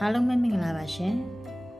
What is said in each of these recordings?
အားလုံးပဲမင်္ဂလာပါရှင်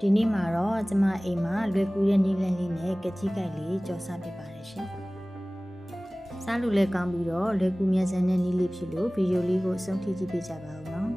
ဒီနေ့မှာတော့ကျမအိမ်မှာလွယ်ကူတဲ့နည်းလမ်းလေးနဲ့ကကြီးကိုက်လေးကြော်စားပြပါတယ်ရှင်စားလို့လည်းကောင်းပြီးတော့လွယ်ကူမြန်ဆန်တဲ့နည်းလေးဖြစ်လို့ဗီဒီယိုလေးကိုအဆုံးထိကြည့်ပေးကြပါဦးနော်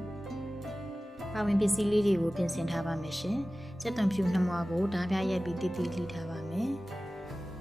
ပါဝင်ပစ္စည်းလေးတွေကိုပြင်ဆင်ထားပါမယ်ရှင်စက်သွန်ဖြူနှမွားကိုဓာပြရက်ပြီးတိတိလှီထားပါမယ်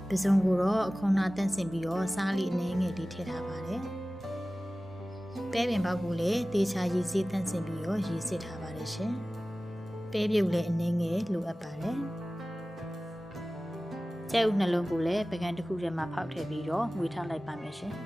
ပစုံကိုတော့အခွန်နာတန့်စင်ပြီးတော့စားလေးအနည်းငယ်လေးထည့်ထားပါတယ် ပဲပင်ပေါက်ကိုလည်းတေချာရည်စေးတန့်စင်ပြီးတော့ရည်စစ်ထားပါတယ်ရှင်။ပဲပြုတ်လည်းအနည်းငယ်လိုအပ်ပါတယ်။ကျဲဥနှလုံးကိုလည်းပကံတစ်ခုထဲမှာဖောက်ထည့်ပြီးတော့ငွေထားလိုက်ပါမယ်ရှင်။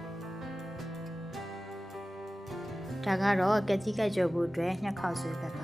ဒါကတော့ကက်ကြီးကက်ကြော်ဖို့အတွက်ညှက်ခောက်ဆွဲဘက်က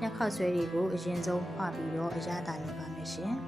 ညှက်ခောက်ဆွဲတွေကိုအရင်ဆုံးဖွာပြီးတော့အရသာနေပါမယ်ရှင်။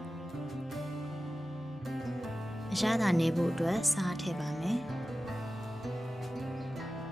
အရသာနေဖို့အတွက်စားထည့်ပါမယ်။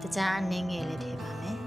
တကြားအနည်းငယ်လေးထည့်ပါမယ်။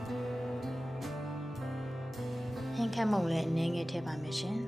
ဟင်းခတ်မုံလည်းအနည်းငယ်ထည့်ပါမယ်ရှင်။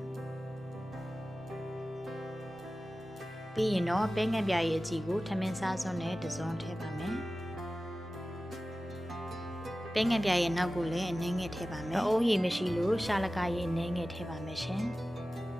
ပြီးရင်တော့ပဲငက်ပြားရဲ့အကြည့်ကိုထမင်းစားစွန်းနဲ့တစုံထည့်ပါမယ်။ပဲငက်ပြားရဲ့နောက်ကိုလည်းအနည်းငယ်ထည့်ပါမယ်။အုံးရည်မရှိလို့ရှာလကရဲ့အနည်းငယ်ထည့်ပါမယ်ရှင်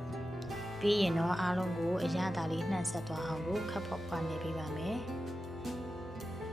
။ပြီးရင်တော့အားလုံးကိုအရသာလေးနှံ့ဆက်သွားအောင်လို့ခပ်ဖော့ဖွာနေပေးပါမယ်။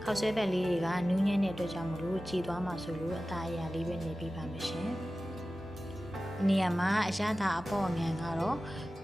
ခောက်ဆွဲဘက်လေးတွေကနူးညံ့တဲ့အတွက်ကြောင့်မလို့ကြည်သွားမှဆိုလို့အသားအရာလေးပဲနေပေးပါမယ်ရှင်။ဒီနေရာမှာအရသာအပေါ့ငံကတော့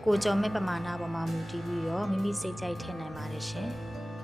ကိုကြော်မဲ့ပမာဏပေါ်မှာမူတည်ပြီးတော့မိမိစိတ်ကြိုက်ထည့်နိုင်ပါတယ်ရှင်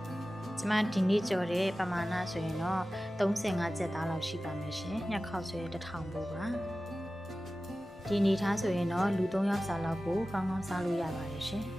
။ကျွန်မဒီနေ့ကြော်တဲ့ပမာဏဆိုရင်တော့35ကျက်သားလောက်ရှိပါမယ်ရှင်။ညခောက်ဆွဲ1000ပို့ပါ။ဒီနေထားဆိုရင်တော့လူ3ယောက်စာလောက်ကိုကောင်းကောင်းစားလို့ရပါတယ်ရှင်။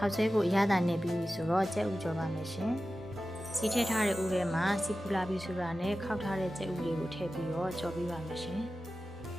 ခောက်ဆွဲကိုအရသာနေပြီးဆိုတော့ကြက်ဥကြော်ပါမယ်ရှင်။စီထည့်ထားတဲ့ဥထဲမှာစီပူလာပြီးဆိုတာနဲ့ခောက်ထားတဲ့ကြက်ဥလေးကိုထည့်ပြီးတော့ကြော်ပေးပါမယ်ရှင်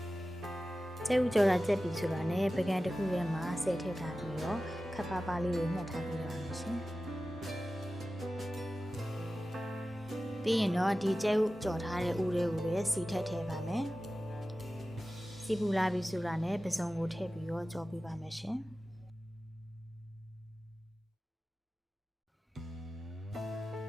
။ကြက်ဥကြော်တာကြက်ပြီးဆိုတာနဲ့ပကံတစ်ခုထဲမှာဆဲထည့်ထားပြီးတော့ခပ်ပါပါလေးကိုနှက်ထားပေးပါမယ်ရှင်။ပြီးရင်တော့ဒီကြက်ဥကြော်ထားတဲ့ဥတွေကိုပဲစီထည့်ထည့်ပါမယ်။စီပူလာပြီးဆိုတာနဲ့ပစုံကိုထည့်ပြီးတော့ကြော်ပေးပါမယ်ရှင်။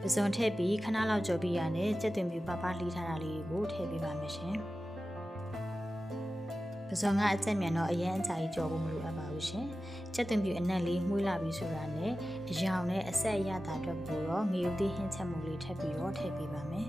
ပစုံထည့်ပြီးခဏလောက်ကြော်ပြီးရနဲ့ကြက်သွင်ပြူပပလှီးထားတာလေးကိုထည့်ပေးပါမယ်ရှင်ပစုံကအကျက်မြန်တော့အရင်အကြာကြီးကြော်ဖို့မလိုအပ်ပါဘူးရှင်ကြက်သွင်ပြူအနက်လေးမှုလာပြီးဆိုတာနဲ့အယောင်နဲ့အဆက်အရတာအတွက်ကိုတော့ငရုတ်သီးဟင်းချက်မှုလေးထည့်ပြီးတော့ထည့်ပေးပါမယ်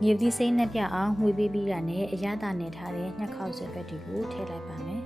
ငရုတ်သီးစိမ့်နဲ့ပြအောင်မှွေပေးပြီးတာနဲ့အရသာနေထားတဲ့ညှက်ခောက်ဆွဲဘက်တွေကိုထည့်လိုက်ပါမယ်ည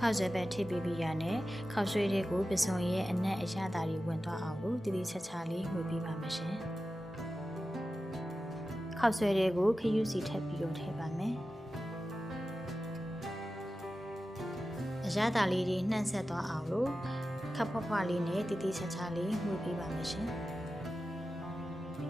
ခောက်ဆွဲပဲထိပ်ပြီးပြီးရနဲ့ခောက်ဆွဲတဲ့ကိုပစုံရဲ့အနက်အရသာတွေဝင်သွားအောင်လို့တည်တည်ချာချာလေးမှွေပြီးပါမယ်ရှင်ခောက်ဆွဲတဲ့ကိုခရုစီထပ်ပြီးတော့ထည့်ပါမယ်အရသာလေးတွေနှံ့ဆက်သွားအောင်လို့ခပ်ဖွားဖွားလေးနဲ့တည်တည်ချာချာလေးမှွေပြီးပါမယ်ရှင်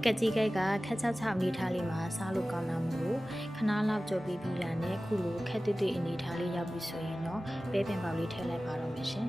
ကကြီးကိတ်ကခက်ချောက်ချောက်အနေထားလေးမှာစားလို့ကောင်းတာမို့လို့ခနားလောက်ကြော်ပြီးပြီးလာနဲ့ခုလိုခက်တစ်တစ်အနေထားလေးရောက်ပြီဆိုရင်တော့ပဲပင်ပေါက်လေးထည့်လိုက်ပါတော့မယ်ရှင်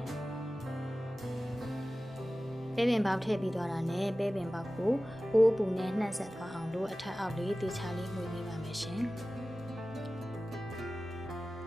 ပဲပင်ပေါက်ထည့်ပြီးသွားတာနဲ့ပဲပင်ပေါက်ကိုအိုးပူနဲ့နှက်ဆက်သွားအောင်လို့အထက်အောက်လေးတေချာလေးမှွေပေးပါမယ်ရှင်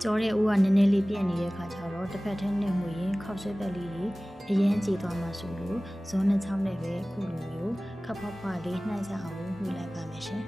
ကြောတဲ့အိုးကနည်းနည်းလေးပြည့်နေတဲ့ခါကျတော့တစ်ဖက်ထဲနဲ့မှွေရင်ခောက်ဆွဲဘက်လေးကြီးအရင်ကြည်သွားမှဆိုလို့ဇွန်နဲ့ချောင်းနဲ့ပဲခုလိုမျိုးခပ်ဖွားဖွားလေးနှိုက်ဆက်အောင်လို့မှွေလိုက်ပါမယ်ရှင်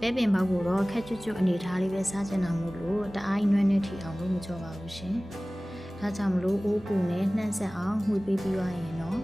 ပဲပင်ပေါက်ကိုတော့ခက်ကျွတ်ကျွတ်အနေထားလေးပဲစားကျင်တာမို့လို့တအားနွမ်းနဲ့ထီအောင်လို့မကြောပါဘူးရှင်ဒါကြောင့်မလို့အိုးပူနဲ့နှံ့ဆက်အောင်မှွေပေးပြီးသွားရင်တော့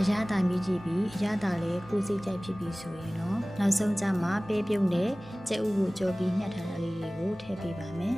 အရသာမြည်ကြည့်ပြီးအရသာလည်းကိုယ်စိတ်ကြိုက်ဖြစ်ပြီးဆိုရင်တော့နောက်ဆုံးကြမှာပဲပြုတ်နဲ့ကြက်ဥကိုကြောပြီးညှက်ထားတာလေးတွေကိုထည့်ပေးပါမယ်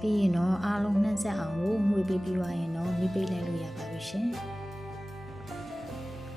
ပြီးရင်တော့အားလုံးနှံ့ဆက်အောင်လို့မှွေပေးပြီးသွားရင်တော့မိပိတ်လိုက်လို့ရပါပြီရှင်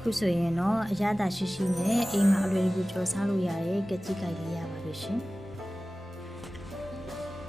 ခုဆိုရင်တော့အရသာရှိရှိနဲ့အိမ်မှာအလွယ်တကူကြောစားလို့ရတဲ့ကကြီးကိုက်လေးရပါပြီရှင်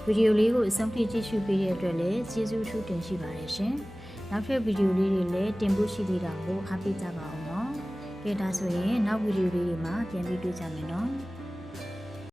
ဗီဒီယိုလေးကိုအဆုံးထိကြည့်ရှုပေးတဲ့အတွက်လည်းကျေးဇူးထူးတင်ရှိပါတယ်ရှင်။ နောက်ထပ်ဗီဒီယိုလေးတွေလည်းတင်ဖို့ရှိသေးတာကိုအားပေးကြပါအောင်နော်။ကြည့်ဒါဆိုရင်နောက်ဗီဒီယိုလေးတွေမှာပြန်ပြီးတွေ့ကြမယ်နော်။